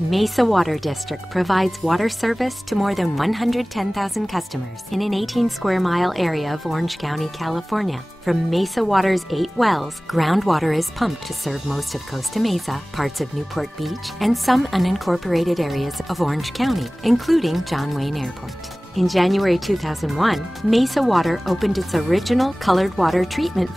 Mesa Water District provides water service to more than 110,000 customers in an 18 square mile area of Orange County, California. From Mesa Water's eight wells, groundwater is pumped to serve most of Costa Mesa, parts of Newport Beach, and some unincorporated areas of Orange County, including John Wayne Airport. In January 2001, Mesa Water opened its original colored water treatment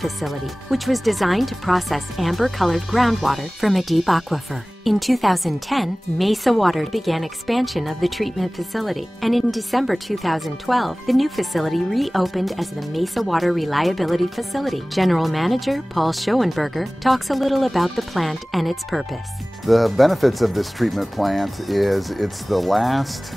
facility, which was designed to process amber colored groundwater from a deep aquifer. In 2010, Mesa Water began expansion of the treatment facility, and in December 2012, the new facility reopened as the Mesa Water Reliability Facility. General Manager Paul Shoenberger talks a little about the plant and its purpose. The benefits of this treatment plant is it's the last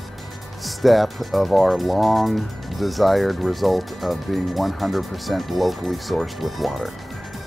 step of our long desired result of being 100% locally sourced with water.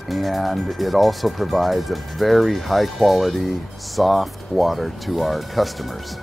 And it also provides a very high quality, soft water to our customers.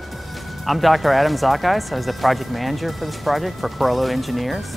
I'm Dr. Adam Zacheis. I was the project manager for this project for Carollo Engineers.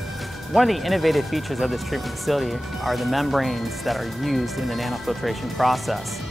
One of the innovative features of this treatment facility are the membranes that are used in the nanofiltration process.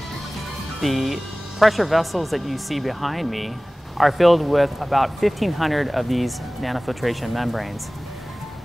The pressure vessels that you see behind me are filled with about 1,500 of these nanofiltration membranes.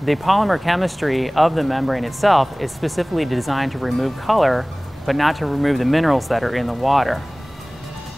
The polymer chemistry of the membrane itself is specifically designed to remove color, but not to remove the minerals that are in the water.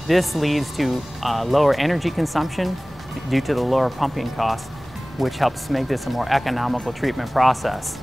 This leads to uh, lower energy consumption due to the lower pumping costs, which helps make this a more economical treatment process.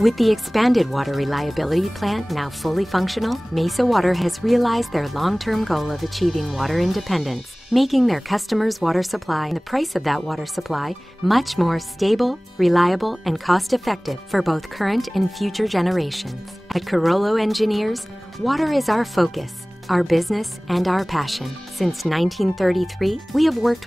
With the expanded water reliability plant now fully functional, Mesa Water has realized their long term goal of achieving water independence, making their customers' water supply and the price of that water supply much more stable, reliable, and cost effective for both current and future generations. At Carollo Engineers, water is our focus our business, and our passion. Since 1933, we have worked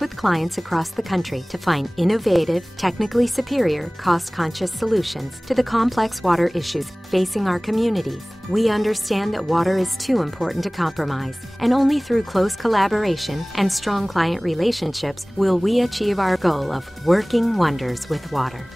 with clients across the country to find innovative, technically superior, cost conscious solutions to the complex water issues facing our communities. We understand that water is too important to compromise, and only through close collaboration and strong client relationships will we achieve our goal of working wonders with water.